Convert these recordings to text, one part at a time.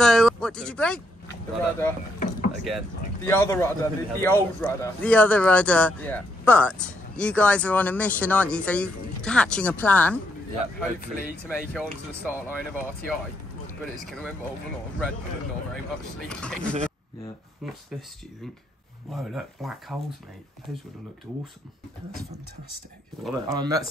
So, what did you break? The rudder. Again. The other rudder. The, the old rudder. The other rudder. Yeah. But you guys are on a mission, aren't you? So you're hatching a plan. Yeah. Hopefully to make it onto the start line of RTI. But it's going to involve a lot of Red Bull and not very much sleeping. Yeah. What's this, do you think? Whoa, look, black holes, mate. Those would have looked awesome. That's fantastic. Love it. Um, that's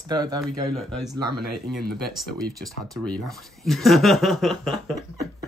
there, there we go. Look, there's laminating in the bits that we've just had to re-laminate.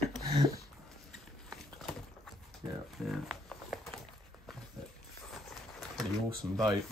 yeah, Yeah. pretty awesome boat.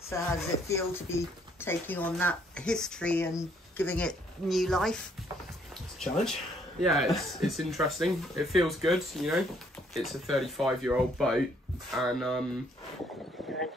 So how does it feel to be taking on that history and giving it new life? It's a challenge. Yeah, it's it's interesting. It feels good, you know. It's a 35 year old boat, and um,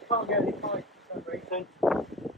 can't get any height for some reason.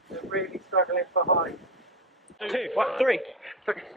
They're really struggling for height. Two, one, three.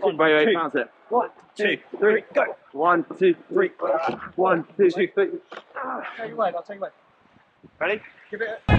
One, Wait, wait, two, bounce it. one, Two, two, three, go. One, two, three. One, two, three. I'll take you away, I'll take you away. Ready? Give it a...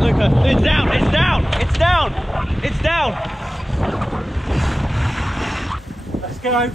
Luca, it's down, it's down, it's down, it's down. Let's go.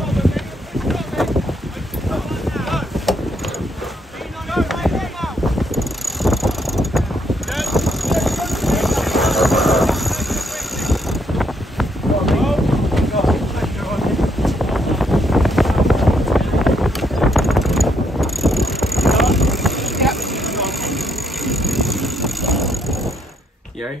you know,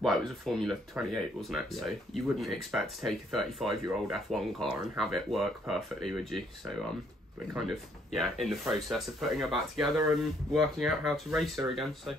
well, it was a Formula 28, wasn't it? So you wouldn't expect to take a 35 year old F1 car and have it work perfectly, would you? So um, we're kind of yeah in the process of putting her back together and working out how to race her again. So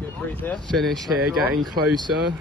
Good breathe here. finish here, getting closer.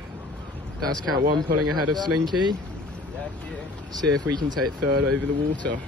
That's count one pulling ahead of Slinky. See if we can take third over the water.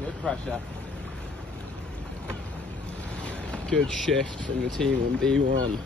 Good pressure. Good shift from the team on D1.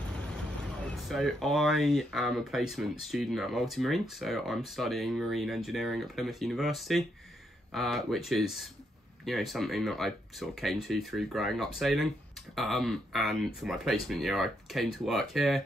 So I am a placement student at Multimarine. So I'm studying marine engineering at Plymouth University, uh, which is, you know, something that I sort of came to through growing up sailing. Um, and for my placement year, I came to work here.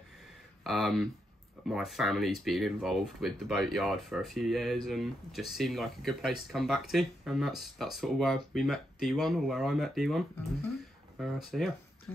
Um, my family's been involved with the boatyard for a few years, and just seemed like a good place to come back to. And that's that's sort of where we met D1, or where I met D1. Uh, so yeah.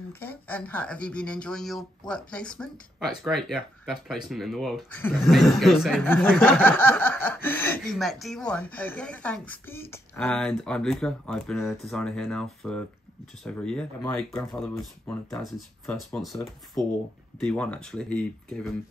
Okay. And how, have you been enjoying your work placement? Oh, it's great, yeah. Best placement in the world. Hate to go sailing. you met D1. Okay, thanks, Pete. And I'm Luca. I've been a designer here now for just over a year. My grandfather was one of Daz's first sponsor for D1. Actually, he gave him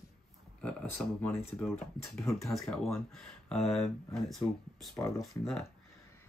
a, a sum of money to build to build Dazcat One, um, and it's all spiraled off from there.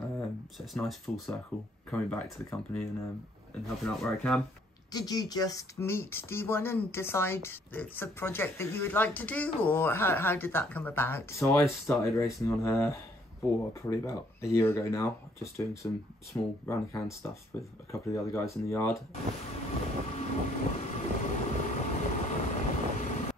Um, so it's a nice full circle coming back to the company and um, and helping out where I can. Did you just meet D1 and decide it's a project that you would like to do, or how, how did that come about? So I started racing on her, oh, probably about a year ago now, just doing some small round the can stuff with a couple of the other guys in the yard.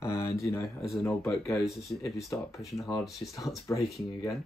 And you know, as an old boat goes, if you start pushing hard, she starts breaking again.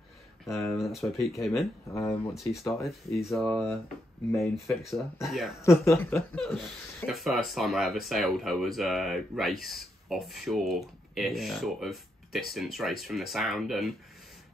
Um, that's where Pete came in. Um, once he started, he's our main fixer. yeah. The first time I ever sailed her was a race offshore-ish Yeah. sort of distance race from the Sound, and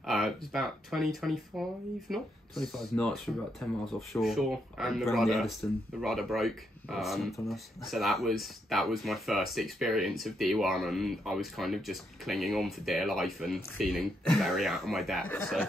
uh, it was about 20, 25 knots. 25 knots, we're about 10 miles offshore. Shore, and the the rudder, the rudder broke. Um, snapped on us. so that was that was my first experience of D1, and I was kind of just clinging on for dear life and feeling very out of my depth. So.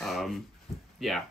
Um, yeah,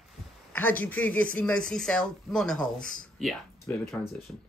Had you previously mostly sailed monohulls? yeah, It's a bit of a transition.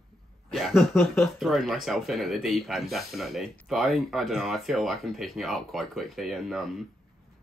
Yeah. Thrown myself in at the deep end, definitely. But I think I don't know. I feel like I'm picking it up quite quickly, and um,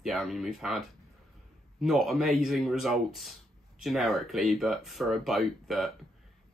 yeah. I mean, we've had not amazing results generically, but for a boat that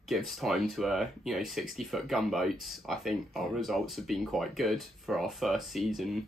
gives time to a you know 60 foot gunboats, I think our results have been quite good for our first season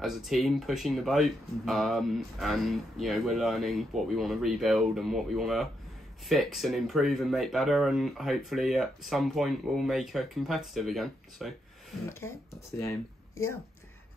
as a team pushing the boat. Um, and you know we're learning what we want to rebuild and what we want to fix and improve and make better, and hopefully at some point we'll make her competitive again. So mm. Okay. That's the aim. Yeah,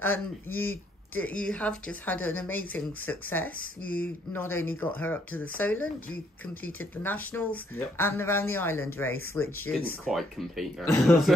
and you d- you have just had an amazing success. You not only got her up to the Solent, you completed the nationals Yep. and the round the island race, which didn't is quite complete now.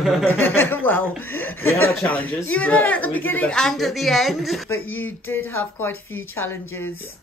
well. We had our challenges. You were there at the beginning best we and at the end, but you did have quite a few challenges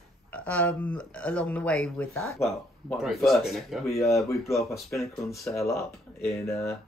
um, along the way with that. Well, one Broke of the the first, spinnaker. we uh, we blew up our spinnaker on sail up in uh,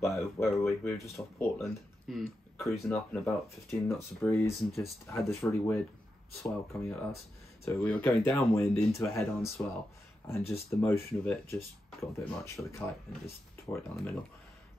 well, where were we? We were just off Portland, Hmm. cruising up in about fifteen knots of breeze, and just had this really weird swell coming at us. So we were going downwind into a head-on swell, and just the motion of it just got a bit much for the kite and just tore it down the middle.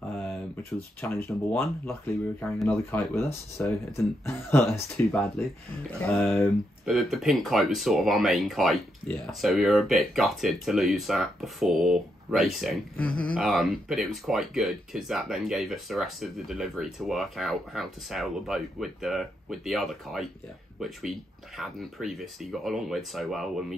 Um, which was challenge number one. Luckily, we were carrying another kite with us, so it didn't hurt us too badly. Okay. Um, but the, the pink kite was sort of our main kite, yeah, so we were a bit gutted to lose that before racing. Mm-hmm. Um, but it was quite good because that then gave us the rest of the delivery to work out how to sail the boat with the with the other kite, Yeah. Which we hadn't previously got along with so well when we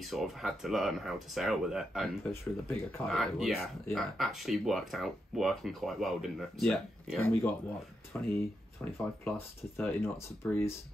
sort of had to learn how to sail with it. And push with a bigger kite. uh, yeah, yeah. actually worked out working quite well, didn't it? So, Yeah. yeah. And we got what 20, 25 plus to 30 knots of breeze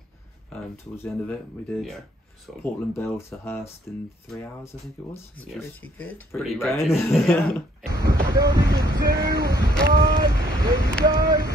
um, towards the end of it. We did yeah, sort of Portland Bill to Hurst in three hours, I think it was. which Yeah. was Pretty good. pretty pretty, good regular. yeah. Two, one, here we go.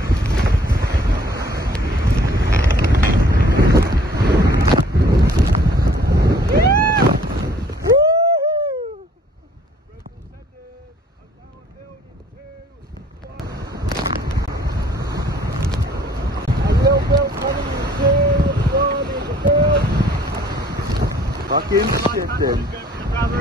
Fucking shifting. Got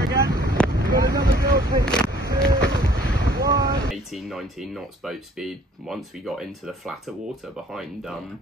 another build hitting. Two, one. 18, 19 knots boat speed once we got into the flatter water behind um,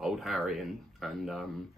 Old Harry and and um,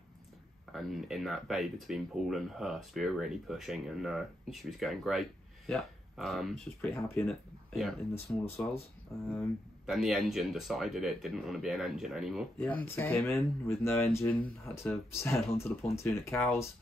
and in that bay between Poole and Hurst, we were really pushing, and, uh, she was going great. Yeah. Um, She was pretty happy in it. In, Yeah. In the smaller swells. Um, then the engine decided it didn't want to be an engine anymore. yeah. So came in with no engine. Had to sail onto the pontoon at Cowes,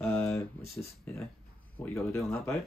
uh, which is you know what you got to do on that boat.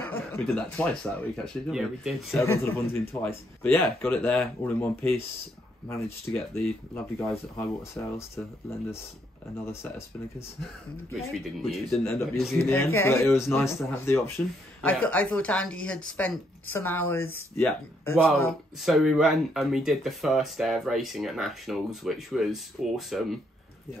we did that twice that week actually, didn't Yeah, we? Did. So, we did. sailed onto the pontoon twice. But yeah, got it there all in one piece. Managed to get the lovely guys at Highwater Sails to lend us another set of spinnakers, which we didn't which we didn't end up using in the end. Okay. But it was nice to have the option. I, th- I thought Andy had spent some hours Yeah, as well, well. so we went and we did the first day of racing at nationals, which was awesome. yeah.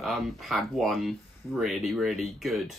Um, had one really, really good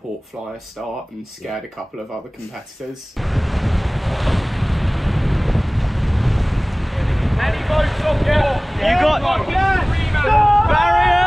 port flyer start and scared a couple of other competitors. You got barrier.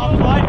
I'm fine.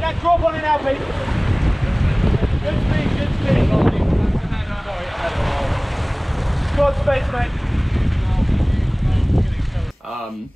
Yeah, drop on it now, Pete. Good speed, good speed. Good space, mate. Um,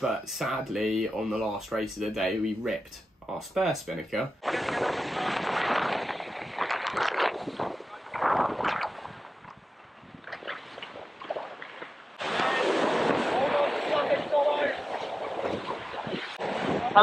but sadly, on the last race of the day, we ripped our spare spinnaker.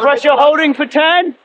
Pressure holding for 10.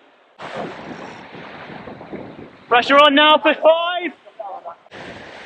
Pressure on now for 5.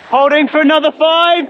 Holding for another 5.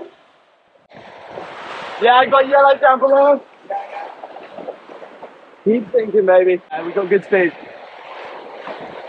Yeah, I got yellow down below. Keep thinking, baby. Uh, we got good speed.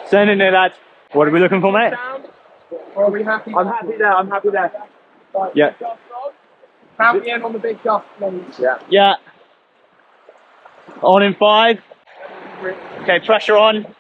Sending it, lads. What are we looking for, mate? Are we happy? I'm happy there, I'm happy there. Yeah. Count me in on the big gust, please. Yeah. Yeah. On in 5. Okay, pressure on.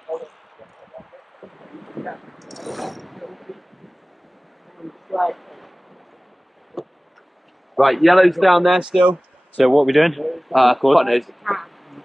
Right, yellow's down there still. So what are we doing? Uh, partners.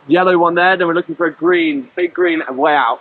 Yellow one there, then we're looking for a green, big green and way out.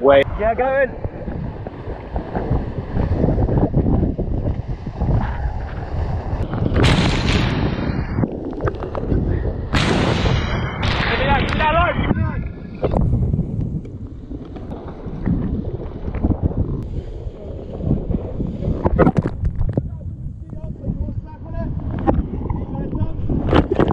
Way. Yeah, go in.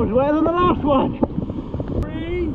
was better than the last one. Three,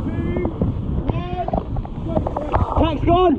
two, one. Tack's gone.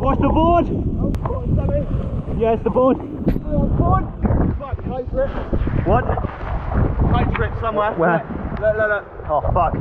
Watch the board. Yeah, it's the board. What? Tight grip somewhere. Where? Look, look, look. Oh fuck.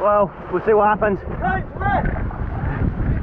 Well, we'll see what happens. Tight grip.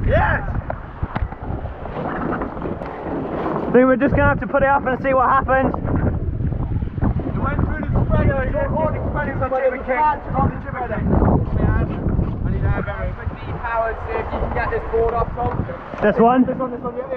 Yes. I think we're just gonna have to put it up and see what happens. You went through the spreader. Uh, you got all the spreaders on the kick. On the spreader. I need to have very quickly powered. See if you can get this board up, Tom. This one. This one, this one, yeah,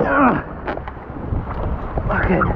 yeah. Fucking.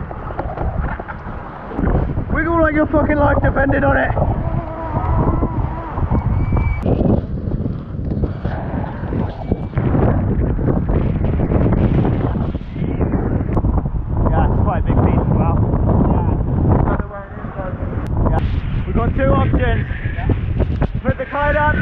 Wiggle like your fucking life depended on it. Yeah, it's quite a big piece as well. Yeah. We've got two options. Put the kite up.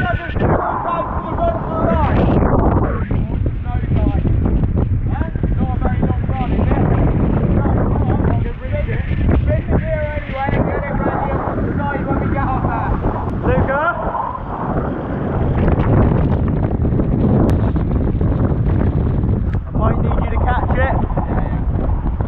Luca. I might need you to catch it.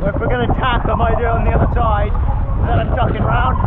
Or if we're going to tack, I might do it on the other side. Then I'm tucking round.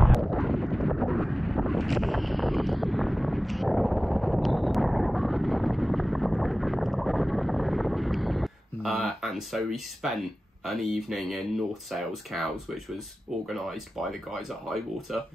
Uh, and so we spent an evening in North Sails Cowes, which was organised by the guys at High Water,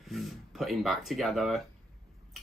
putting back together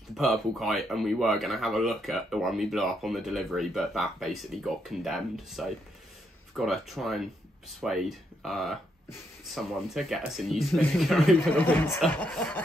the purple kite. And we were going to have a look at the one we blew up on the delivery, but that basically got condemned. So we've got to try and persuade uh, someone to get us a new spinnaker over the winter.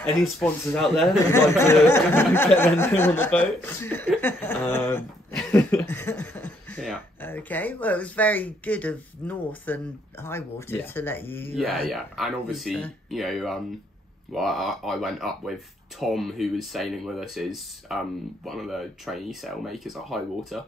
Any sponsors out there that would like to get their name on the boat? Um, Yeah. Okay, well, it was very good of North and High Water Yeah. to let you. Yeah, uh, yeah, and obviously, uh, you know, um, well, I, I went up with Tom, who was sailing with us, is um one of the trainee sail makers at High Water,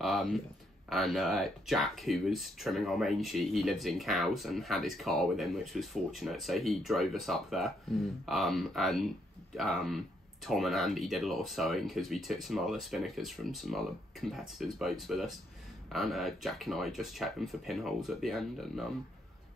um, and uh, Jack, who was trimming our main sheet, he lives in Cowes and had his car with him, which was fortunate. So he drove us up there, um, and um, Tom and Andy did a lot of sewing because we took some other spinnakers from some other competitors' boats with us, and uh, Jack and I just checked them for pinholes at the end, and um,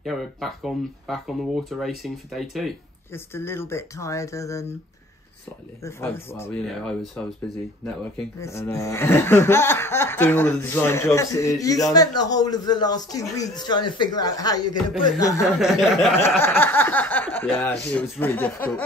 yeah, we're back on back on the water racing for day two. Just a little bit tireder than. Slightly. I, well, you know, Yeah. I was I was busy networking Yes. and uh, doing all of the design jobs that needed You done. spent the whole of the last two weeks trying to figure out how you're going to put that. Yeah, it was really difficult.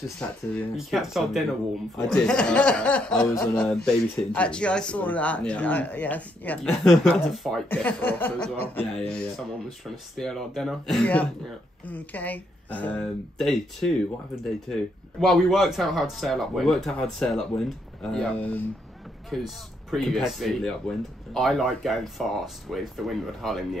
Just had to. Yeah, You kept our some dinner warm. For I us. did. I, I was on a babysitting. duty, Actually, I saw that. Yeah. Uh, yes, yeah. You had to fight Dipper off as well. Yeah, yeah, yeah. Someone was trying to steal our dinner. yeah. Yeah. Okay. Um, day two. What happened day two? Well, we worked out how to sail upwind. We worked out how to sail upwind. Yeah. Um, because previously upwind. I like going fast with the windward hull in the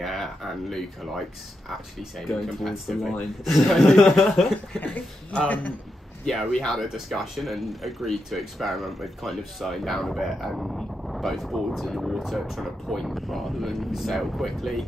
air, and Luca likes actually sailing going towards the competitively. line. um, yeah, we had a discussion and agreed to experiment with kind of slowing down a bit and both boards in the water trying to point rather than sail quickly.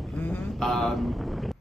Um,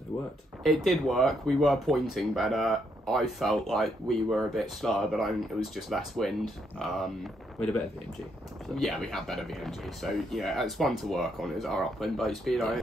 it worked. it did work. We were pointing better. I felt like we were a bit slower, but I, it was just less wind. Um, We had a better VMG. So. yeah, we had better VMG, so yeah, it's one to work on. Is our upwind boat speed? I I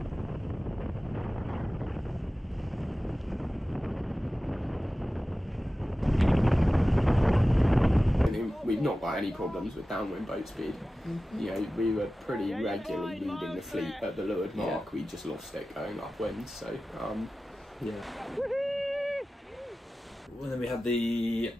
We've not got any problems with downwind boat speed. You know, we were pretty regularly leading the fleet at the leeward mark. We just lost it going upwind. So um, Yeah. Well, then we had the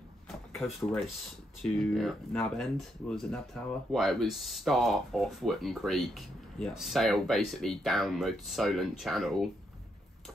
coastal race to Yeah. Nab End. What was it Nab Tower? well, it was start off Wootton Creek, Yeah. sail basically down the Solent Channel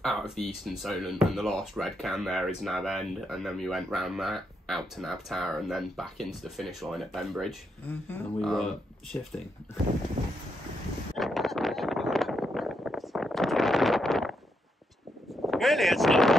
out of the eastern Solent, and the last red can there is Nab End, and then we went round that out to Nab Tower, and then back into the finish line at Bembridge. And we Um, were shifting. Really, it's not.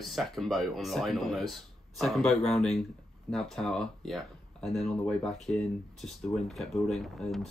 What's the thing, sir? second boat on Second line boat. honours. Second Um, boat rounding Nab Tower, Yeah, and then on the way back in, just the wind kept building, and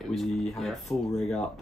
it was we had yeah. full rig up,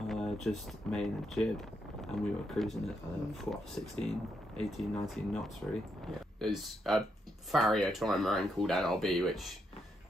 uh, just main and jib, and we were cruising at uh, what, 16, 18, 19 knots really. Yeah. There's a Farrier trimaran called NRB, which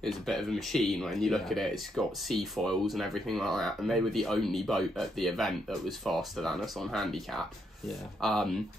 is a bit of a machine. When you look Yeah. at it, it's got C-foils and everything like that. And they were the only boat at the event that was faster than us on handicap. Yeah. Um,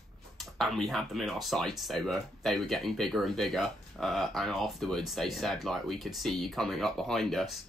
and we had them in our sights. They were they were getting bigger and bigger. Uh, and afterwards, they said like we could see you coming up behind us.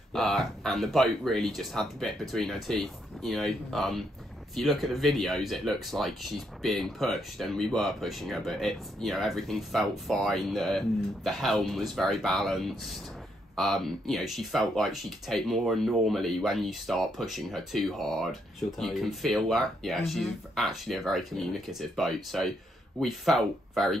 Uh, and the boat really just had the bit between her teeth. You know, um, if you look at the videos, it looks like she's being pushed, and we were pushing her, but it you know everything felt fine. The the helm was very balanced. Um, you know, she felt like she could take more. And normally, when you start pushing her too hard, She'll tell you you. can feel that. Yeah, she's actually a very communicative boat. So we felt very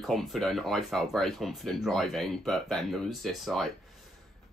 confident. I felt very confident driving, but then there was this like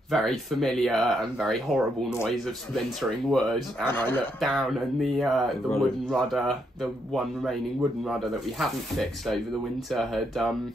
very familiar and very horrible noise of splintering wood, and I looked down, and the uh, the rudder. wooden rudder, the one remaining wooden rudder that we hadn't fixed over the winter, had um,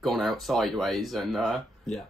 gone out sideways, and uh, Yeah.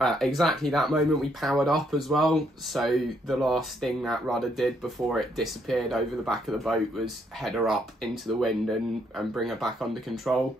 At exactly that moment we powered up as well. So the last thing that rudder did before it disappeared over the back of the boat was head her up into the wind and, and bring her back under control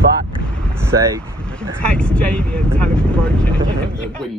Fuck sake. text Jamie and tell him we broke it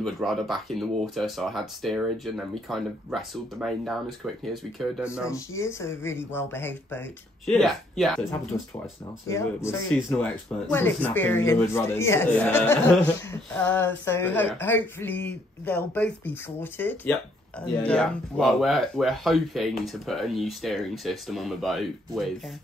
the windward rudder back in the water so I had steerage and then we kind of wrestled the main down as quickly as we could and So um, she is a really well behaved boat. She is. yeah yeah So it's happened to us twice now, so Yeah, we're, we're so- seasonal experts. Well in snapping experienced, fluid rudders. yes. Yeah. Uh, so But, ho- yeah. hopefully they'll both be sorted. yep. And, Yeah, yeah um, well we're, we're hoping to put a new steering system on the boat with Okay.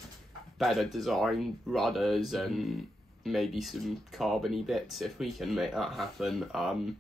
better design rudders and maybe some carbony bits if we can make that happen. Um,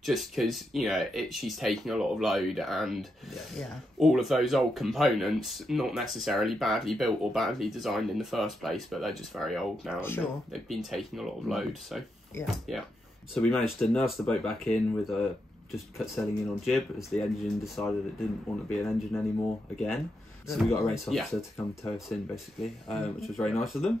just because you know it, she's taking a lot of load and Yeah. all of those old components, not necessarily badly built or badly designed in the first place, but they're just very old now and Sure. they, they've been taking a lot of load. So Yeah. yeah, So we managed to nurse the boat back in with a just put sailing in on jib as the engine decided it didn't want to be an engine anymore again. So we got a race Yeah. officer to come tow us in basically, um, which was very nice of them.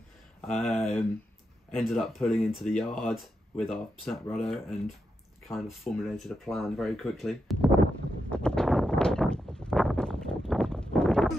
Um, ended up pulling into the yard with our snap rudder and kind of formulated a plan very quickly.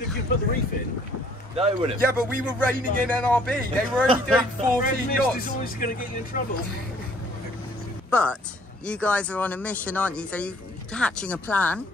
If you put the reef No, it wouldn't. yeah, but we were reining in NRB. They were only doing 14 knots. Is always going to get you in trouble. But you guys are on a mission, aren't you? So you're hatching a plan.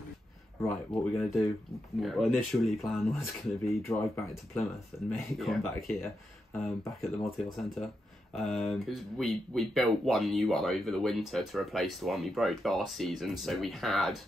Right, what we're going to do? Yeah. Initially, plan was going to be drive back to Plymouth and make Yeah. one back here, um, back at the Multihull Centre. Um, because we we built one new one over the winter to replace the one we broke last season. So we had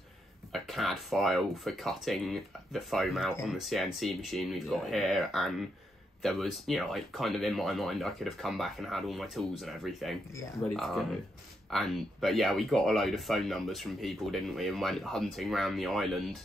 a CAD file for cutting the foam out on the CNC machine we've got Yeah. here, and there was you know like kind of in my mind I could have come back and had all my tools and everything. Yeah. ready to Um, go. And but yeah, we got a load of phone numbers from people, didn't we? And went hunting around the island.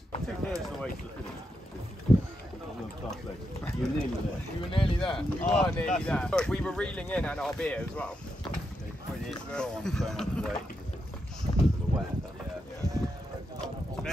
You're nearly there. We were nearly there. We were nearly there. But we were reeling in NRB as well.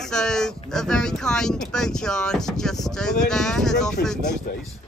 So a very kind boatyard just over there has offered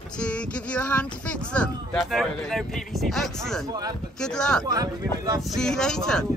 to give you a hand to fix them. Definitely. PVC. Excellent. Good luck. See you later.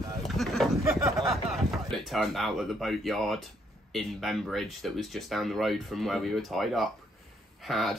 It turned out that the boatyard in Bembridge, that was just down the road from where we were tied up, had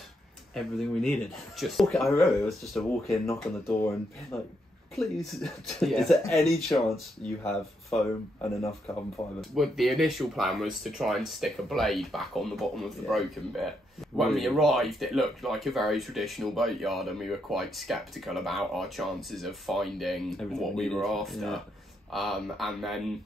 Everything we needed. just Walk, I remember it was just a walk in, knock on the door, and like, please, Yeah. is there any chance you have foam and enough carbon fibre? well, the initial plan was to try and stick a blade back on the bottom of the Yeah. broken bit. When we arrived, it looked like a very traditional boatyard, and we were quite sceptical about our chances of finding Everything what we we were needed, after. Um, and then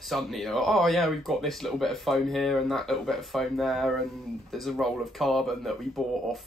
suddenly, they were, oh yeah, we've got this little bit of foam here and that little bit of foam there, and there's a roll of carbon that we bought off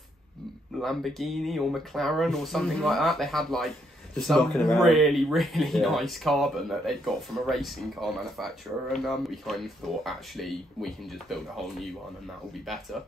Lamborghini or McLaren or something mm-hmm. like that. They had like Just some around. really, really Yeah. nice carbon that they'd got from a racing car manufacturer, and um, we kind of thought actually we can just build a whole new one, and that will be better.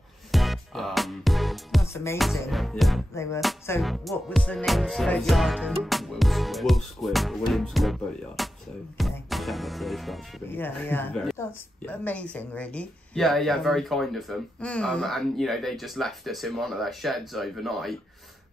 Um, That's amazing. Yeah. They were. So, what was the name of the boatyard? And Will Smith. Will Squibb, or William Squibb Boatyard. So okay. shout out to those guys for being Yeah, yeah. very That's Yeah. amazing, really. Yeah, yeah, Um, very kind of them. Mm. Um, and you know, they just left us in one of their sheds overnight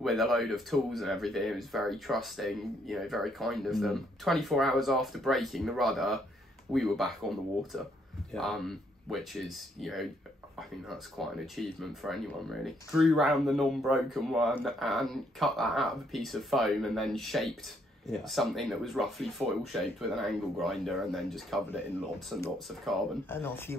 with a load of tools and everything. It was very trusting, you know, very kind of them. 24 hours after breaking the rudder, we were back on the water, Yeah. um, which is, you know, I think that's quite an achievement for anyone, really. Drew round the non broken one and cut that out of a piece of foam and then shaped yeah. something that was roughly foil shaped with an angle grinder and then just covered it in lots and lots of carbon. And off you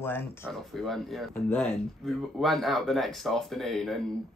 went. And off we went, yeah And then we went out the next afternoon and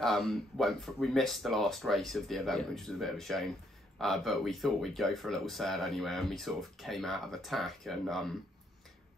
um, went for, we missed the last race of the event, Yeah. which was a bit of a shame. Uh, but we thought we'd go for a little sail anyway, and we sort of came out of attack. And um,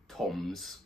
Tom's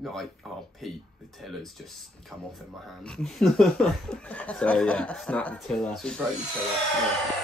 like, oh Pete, the tiller's just come off in my hand. so yeah, snap the tiller. so we broke the tiller. Yeah.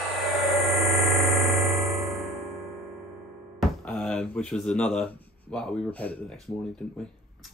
Um, which was another. Wow, we repaired it the next morning, didn't we?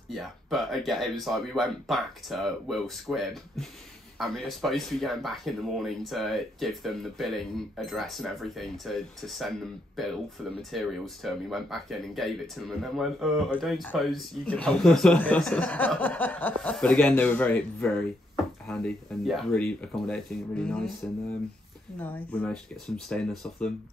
Yeah, but again, it was like we went back to Will Squibb, and we were supposed to be going back in the morning to give them the billing address and everything to, to send them bill for the materials to. And we went back in and gave it to them, and then went, "Oh, I don't suppose you can help us with this as well." But again, they were very, very handy and Yeah. really accommodating and really Mhm. nice. And um, Nice. we managed to get some stainless off them,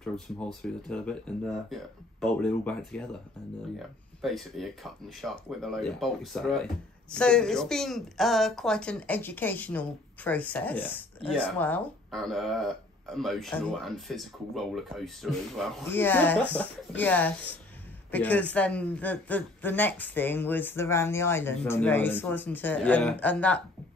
drilled some holes through the tiller bit, and uh, Yeah. bolted it all back together. And um, Yeah, basically a cut and shut with a load yeah, of bolts through it. So Good it's job. been uh, quite an educational process Yeah. as Yeah. well. and a emotional and physical roller coaster as well. Yes, yes. Because then the, the, the next thing was the round the island Round the race, island. wasn't it? Yeah. And, and that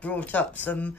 brought up some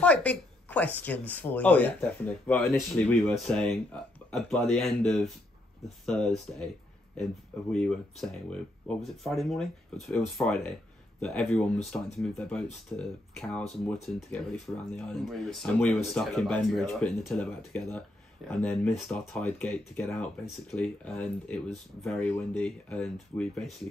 quite big questions for you. Oh yeah, definitely. Well, initially we were saying uh, uh, by the end of the Thursday, and we were saying we what was it Friday morning? It was, it was Friday that everyone was starting to move their boats to Cowes and Wootton to get ready for around the island, we were, and we were stuck in Bembridge together. putting the tiller back together, Yeah. and then missed our tide gate to get out basically, and it was very windy, and we basically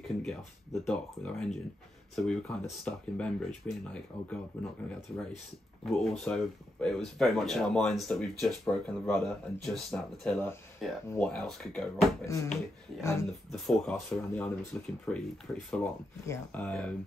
couldn't get off the dock with our engine. So we were kind of stuck in Bembridge, being like, "Oh God, we're not going to be able to race." But also, it was very much in our minds that we've just broken the rudder and just snapped the tiller. Yeah. What else could go wrong, basically? Yeah. And the, the forecast for around the island was looking pretty pretty full on. Yeah. Um,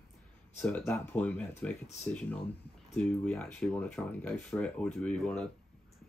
So at that point, we had to make a decision on: do we actually want to try and go for it, or do we want to?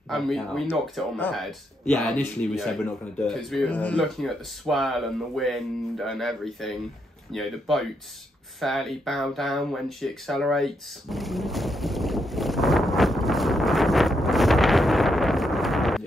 and we, we knocked it on the Oh. head. yeah, Um, initially we said know, we're not going to do it. because we were Mhm. looking at the swell and the wind and everything. You know, the boat's fairly bow down when she accelerates.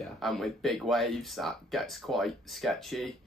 Yeah. and with big waves that gets quite sketchy.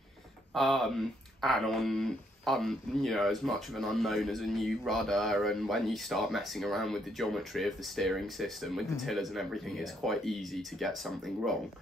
Um, and on um, you know as much of an unknown as a new rudder and when you start messing around with the geometry of the steering system with the tillers and everything it's quite easy to get something wrong.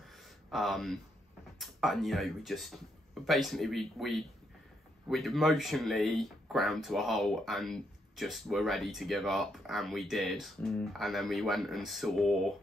Um, and you know we just basically we we we'd emotionally ground to a halt and just were ready to give up and we did. Mm. and then we went and saw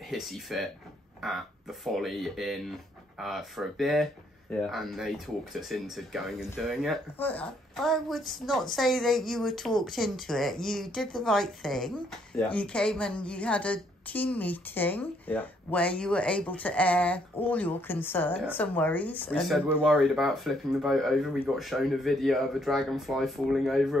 Hissy Fit at the Folly in uh, for a beer, Yeah. and they talked us into going and doing it. Well, I I would not say that you were talked into it. You did the right thing. Yeah. You came and you had a team meeting Yeah. where you were able to air all your concerns Yeah. and worries. We and said we're worried about flipping the boat over. We got shown a video of a dragonfly falling over,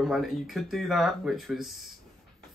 and went, "You could do that," which was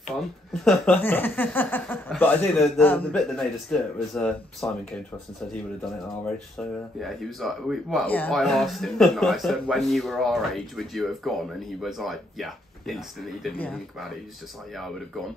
fun. But I think the the, Um, the bit that made us do it was uh, Simon came to us and said he would have done it at our age. So uh, Yeah, he was like, we, well, Yeah. I asked him, didn't I? I said, when you were our age, would you have gone? And he was like, yeah, instantly. He didn't Yeah. think about it. He was just like, yeah, I would have gone.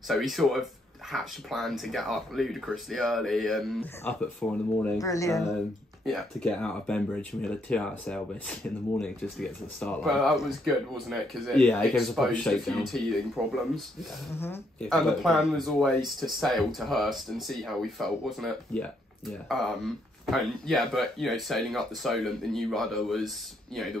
So he sort of hatched a plan to get up ludicrously early and up at four in the morning. Brilliant. Um, yeah. to get out of Bembridge, and we had a two-hour sail basically in the morning just to get to the start line. But that was good, wasn't it? Because it Yeah, it gave us a exposed a few shakedown. teething problems. Mhm. And the plan was always to sail to Hurst and see how we felt, wasn't it? Yeah, yeah, Um, and yeah, but you know, sailing up the Solent, the new rudder was, you know, there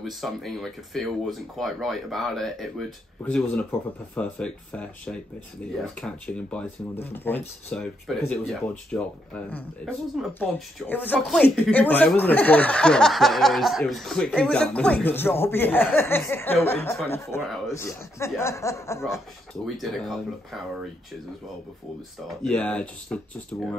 was something I could feel wasn't quite right about it. It would, because it wasn't a proper perfect fair shape basically it was catching and biting on different points so But because it- it, was yeah. a bodge job um, it it's, wasn't a bodge job. It was a Fuck quick- you. it was well, a- it wasn't a bodge job but it was it was quickly It was a done quick job, yeah. built in 24 hours. Yeah, rushed. So we did a couple Um, of power reaches as well before the start. yeah just to just to warm Yeah.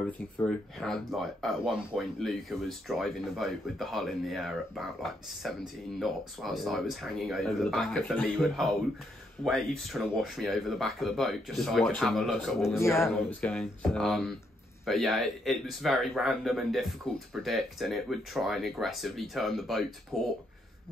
everything through Had like at one point Luca was driving the boat with the hull in the air at about like 17 knots whilst Yeah. I was hanging over, Over the, the back, of the leeward hull. Waves trying to wash me over the back of the boat just, so I could have a look at what was Yeah. going on. was going so Um, but yeah, it, it was very random and difficult to predict, and it would try and aggressively turn the boat to port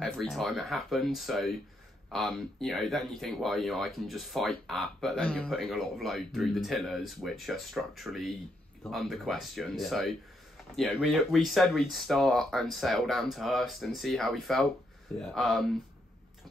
every Okay. time it happened. So, um, you know, then you think, well, you know, I can just fight that, but then you're Mm. putting a lot of load through the Mm. tillers, which are structurally not- under question. Yeah. So, you know, we we said we'd start and sail down to Hurst and see how we felt. yeah Um,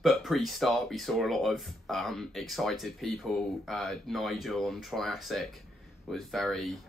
but pre-start, we saw a lot of um, excited people. Uh, Nigel on Triassic was very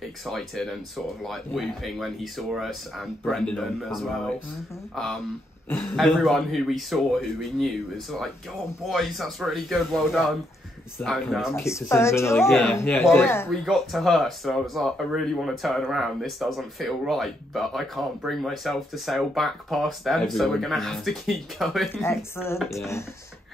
excited and sort of like Yeah. whooping when he saw us, and Brendan Brendan, as well. Mhm. Um, everyone who we saw, who we knew, was like, "Go on, boys, that's really good, well done." So that and, kind of um, kicked us spurred into another on. gear yeah, well, it. Yeah. we, we got to Hurst, and I was like, "I really want to turn around. This doesn't feel right, but I can't bring myself to sail back past them, so we're gonna yeah. have to keep going." Excellent. yeah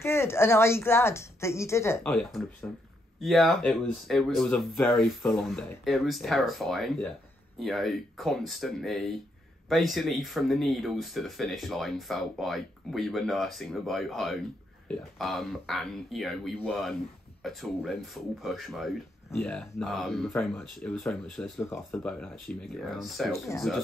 Good. And are you glad that you did it? oh yeah 100% Yeah, it was It was. it was- was a very full on day it was It was. terrifying. yeah You know, constantly, basically from the needles to the finish line, felt like we were nursing the boat home. Yeah. Um, and you know, we weren't at all in full push mode. Yeah, no, we Um, were very much. It was very much. Let's look after the boat and actually make it Yeah, round. sail 'cause We just want.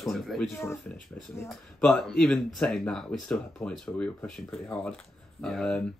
conservatively. We just want to finish basically. Yeah. But Um, even saying that, we still had points where we were pushing pretty hard. Yeah. Um,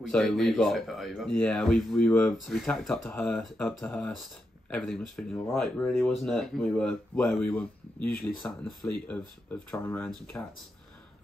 We So we got- flip it over. yeah, we we were so we tacked up to Hurst. Up to Hurst, everything was feeling all right, really, wasn't it? Mhm. We were where we were usually sat in the fleet of of trimarans and cats.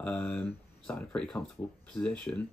Um, sat in a pretty comfortable position.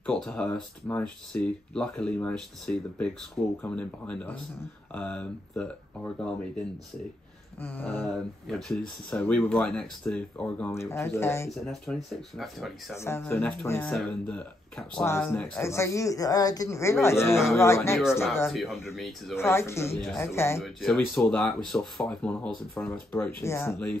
Got to Hurst, managed to see. Luckily, managed to see the big squall coming in behind us. Mhm. um, that origami didn't see. Mm. Um, which is so we were right next to origami, which is Okay. a is it an F twenty six? F twenty seven. Seven, So an F twenty seven that capsized Wow. next to us. so you, I didn't realise Yeah, you we were were right right next you were to about them. two hundred meters away Crikey, from them. Yeah. just okay. windward, So we saw that. We saw five monohulls in front of us broach Yeah. instantly.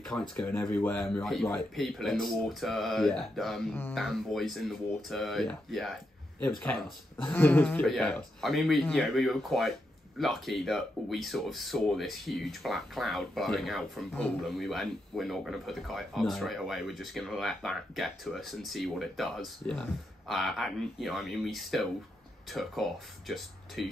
Kites going everywhere, and we were like, people, right, people in the water, Yeah. um, Mm. dam boys in the water, Yeah. yeah. it was chaos. it was Mm. But yeah, chaos. I mean, we Mm. you know we were quite lucky that we sort of saw this huge black cloud blowing Yeah. out from Poole, and we went, we're not going to put the kite up No. straight away. We're just going to let that get to us and see what it does. Yeah, Uh, and you know, I mean, we still took off just to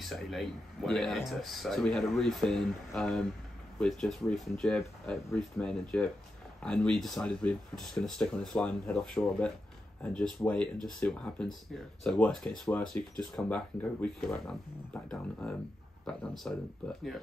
sailing when Yeah. it hit us. So, So we had a reef in um, with just reef and jib, uh, reefed main and jib, and we decided we were just going to stick on this line and head offshore a bit, and just wait and just see what happens. Yeah. So worst case worst, you could just come back and go. We could go back down, back down, um, back down Solent, but Yeah.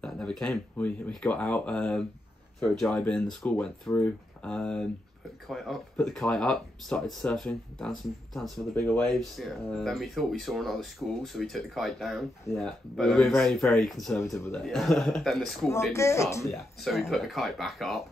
that never came. We we got out, um, threw a jibe in. The squall went through. Um, put the kite up. put the kite up, started surfing down some down some of the bigger waves. Yeah. Um, then we thought we saw another squall, so we took the kite down. yeah, but we were very very conservative with it. Yeah. then the squall Well, didn't good. come, yeah, so we put the kite back up.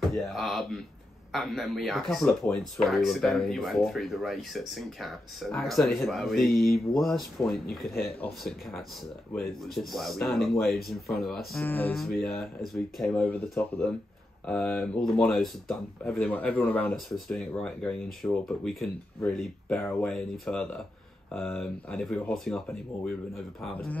yeah. Um, and then we a couple of points where we were accidentally burying went before. through the race at St Cat's. And accidentally hit we- the worst point you could hit off St Cat's uh, with just where we standing were. waves in front of us Mm. as we uh, as we came over the top of them. Um, all the monos had done everything. Everyone around us was doing it right and going inshore, but we couldn't really bear away any further. Um, and if we were hotting up anymore, we would have been overpowered Mhm.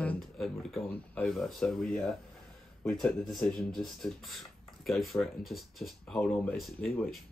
and, and would have gone over. So we uh, we took the decision just to go for it and just just hold on basically, which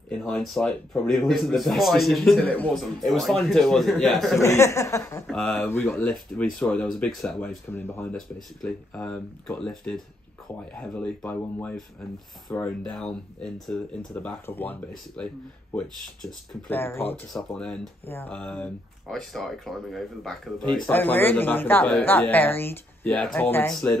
in hindsight probably wasn't was the best fine decision. until it wasn't. It was fine until it wasn't. Yeah, so we uh, we got lifted. We saw there was a big set of waves coming in behind us. Basically, um, got lifted quite heavily by one wave and thrown down into into the back of one, basically, Mm. which just completely Buried. parked us up on end. Yeah. Um, I started climbing over the back of the Pete boat. started Oh, climbing really? on the back of that the boat. that yeah. buried. Yeah, Tom Okay. had slid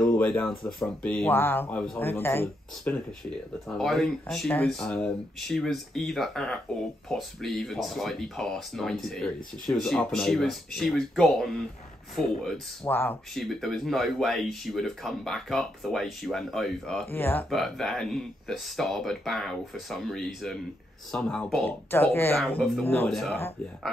all the way down to the front beam. Wow. I was holding Okay. onto the spinnaker sheet at the time. I think she Okay. was um, she was either at or possibly even Past. slightly past 90 ninety. degrees. She was she, up and she over. was she Yeah. was gone forwards. Wow. She would, there was no way she would have come back up the way she went over. Yeah. But then the starboard bow, for some reason, Somehow bob, popped. Bobbed in. out of the No water, idea yeah.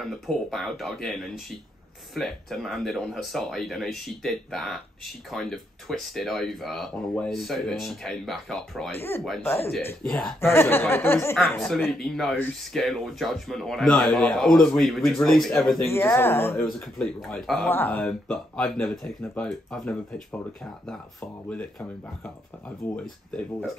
and the port bow dug in, and she flipped and landed on her side. And as she did that, she kind of twisted over On a wave, so that she came back upright Good when boat. she did. Yeah. Very good. Like, there was absolutely no skill or judgment on any No, of yeah. All of we were we just released everything. Yeah. holding on. It was a complete ride. Wow. Um, but I've never taken a boat. I've never pitch poled a cat that far with it coming back up. I've always they've always That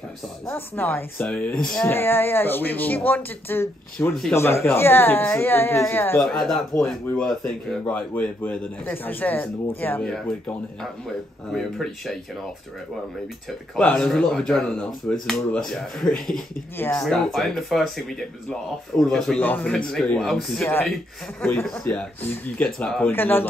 capsized. That's nice. So it was, Yeah, yeah, yeah. But She, we she wanted to. She wanted to come back up Yeah, and keep us yeah, yeah, yeah. But at that point, we were thinking, Yeah. Right, we're we're the next This casualties in the water. Yeah. We're, Yeah. we're gone here. And we're, we were Um, pretty shaken after it, weren't we? We took the well, there was a lot of adrenaline down. afterwards, and all of us Yeah. were pretty Yeah. We all. I think the first thing we did was laugh. All of us were we laughing and couldn't what else to screaming, do. we, yeah, you, you get to that Uh, point. Can and you're like,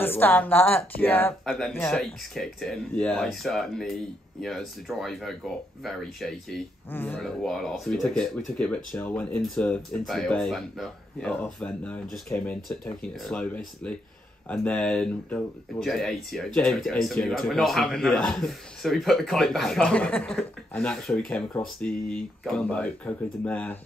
understand that. Yeah. And then the Yeah. shakes kicked in. Yeah. I certainly, you know, as the driver got very shaky Mm. for a little while So we took it. We took it a bit chill. Went into into bay the bay off Ventnor. Yeah. off Ventnor and just came in, t- taking it Yeah. slow basically, and then the- what was it? J80 J80 us we went, overtook We're not having that. yeah. So we put the kite Put the back up. and that's where we came across the Gunboat. gunboat Coco de Mer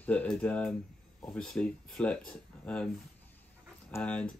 that had um, obviously flipped, um, and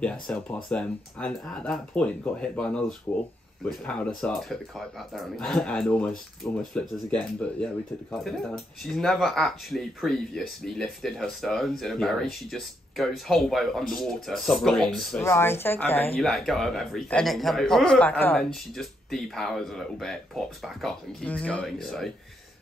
yeah, sailed past them, and at that point got hit by another squall, which powered us up Took the kite back down and almost almost flipped us again. But yeah, we took the kite Did back it? down. She's never actually previously lifted her sterns in a Yeah. berry. She just goes whole boat underwater, Submarine, stops, basically. Right. Okay. and then you let go of everything, And it come- go, pops back and up. And then she just depowers a little bit, pops back up, and keeps Mhm. going. Yeah. So,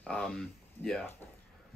um, yeah,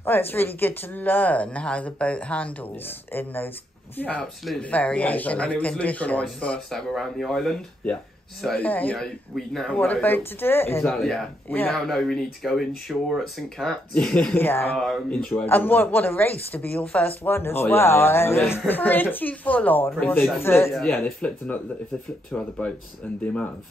Well, it's really good to learn how the boat handles in those yeah, absolutely. variation and it of was Luke and I's conditions. first ever around the island. Yeah. So Okay. you know, we now What know a boat that- to do it. Exactly. Yeah, we Yeah. now know we need to go inshore at St Cat's. Yeah. Um, Intro And what what a race to be your first one as Oh, well. yeah. And I it's pretty full on, Pretty They wasn't flipped, it? Yeah. yeah. they flipped another. If they flipped two other boats, and the amount of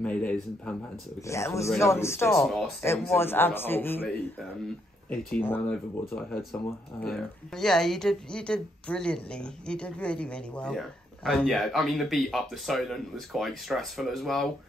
maydays and panpans that were going Yeah, it was rail, non-stop. It was and run a absolutely- whole fleet, um, Eighteen man overboards. I heard somewhere. Um, yeah. Yeah, you did you did brilliantly. You did really really well. Yeah. Um, And yeah, I mean the beat up the Solent was quite stressful as well.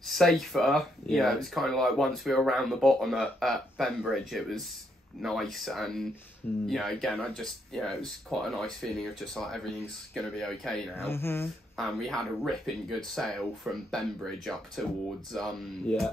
Safer, yeah. It was kind of like once we were around the bottom at, at Bembridge, it was nice and mm, you know again I just you know it was quite a nice feeling of just like everything's gonna be okay now. hmm And we had a ripping good sail from Bembridge up towards um yeah.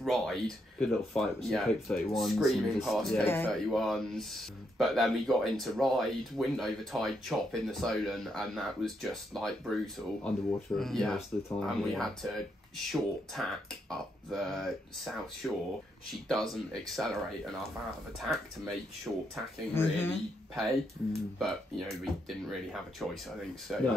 Ryde, Good little fight with some Yeah. Cape Thirty Ones. screaming past yeah. Okay. K thirty ones. But then we got into Ryde, wind over tide, chop in the Solent, and that was just like brutal. underwater Mm. Yeah. most of the time. and we yeah. had to short tack up the south shore. She doesn't accelerate enough out of attack to make short tacking Mhm. really pay. Mm. But you know, we didn't really have a choice. I think so. No,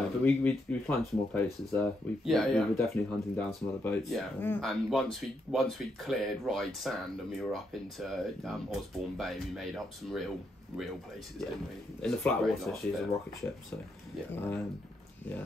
um, but we, we we climbed some more places there. We, Yeah, we, yeah. we were definitely hunting down some other boats. Yeah, Um, and once we once we cleared Ryde Sand and we were up into um, Osborne Bay, we made up some real real places, Yeah. didn't we? in the flat Great water, she's a rocket ship. So Yeah. um, yeah.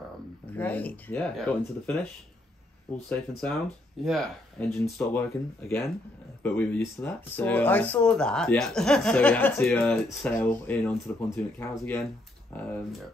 Um, And then, Great. yeah, Yeah. got into the finish, all safe and sound. yeah. Engine stopped working again, but we were used to that. So Saw- uh, I saw that. yeah, so we had to uh, sail in onto the pontoon at Cowes again. Um, Yeah.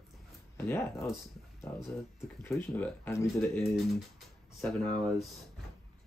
And yeah, that was that was uh, the conclusion of it, and we did it in seven hours,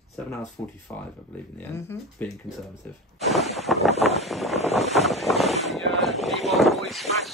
seven hours forty five, I believe, in the end, hmm being conservative.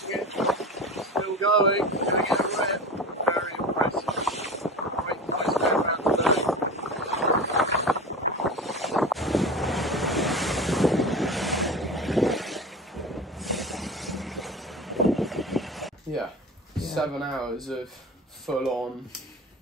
Still going. We're going to get a rip. Very impressive. Great nice go around the bird. Yeah, seven hours of full on.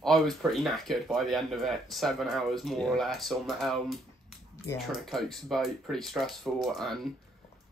I was pretty knackered by the end of it. Seven hours more or less on the helm, Yeah. trying to coax the boat, pretty stressful. And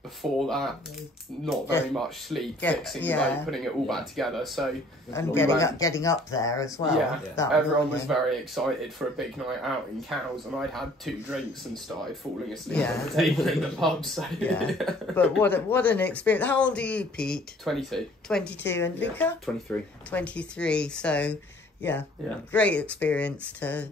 before that, not very much sleep, Yeah, fixing the yeah. boat, putting it all Yeah. back together. So And getting went- up, getting up there as well. Yeah. Yeah. That everyone was very excited for a big night out in Cowes, and I'd had two drinks and started falling asleep Yeah. on the table in the pub. So Yeah. But what a, what an experience! How old are you, Pete? twenty-two. Twenty two, and Yeah. Luca Twenty three. twenty three. So, yeah, Yeah. great experience to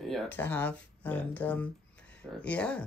Yeah. to have, Yeah. and um, yeah.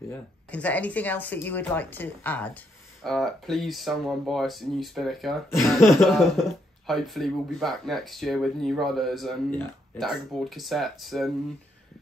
Yeah. Is there anything else that you would like to add? Uh, please, someone buy us a new spinnaker. And, um, hopefully we'll be back next year with new rudders and Yeah, daggerboard cassettes and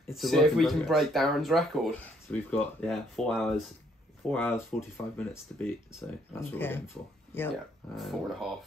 it's see if in we can break Darren's record. So we've got yeah four hours, four hours forty five minutes to beat. So that's what we're Okay. going for. Yeah. Yeah. Um, Four and a half.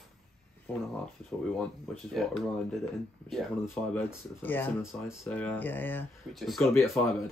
four and a half is what we want, which is Yeah. what Orion did it in, which Yeah. is one of the Firebirds of a Yeah. similar size. So uh, Yeah, yeah. We just we've got to beat a Firebird.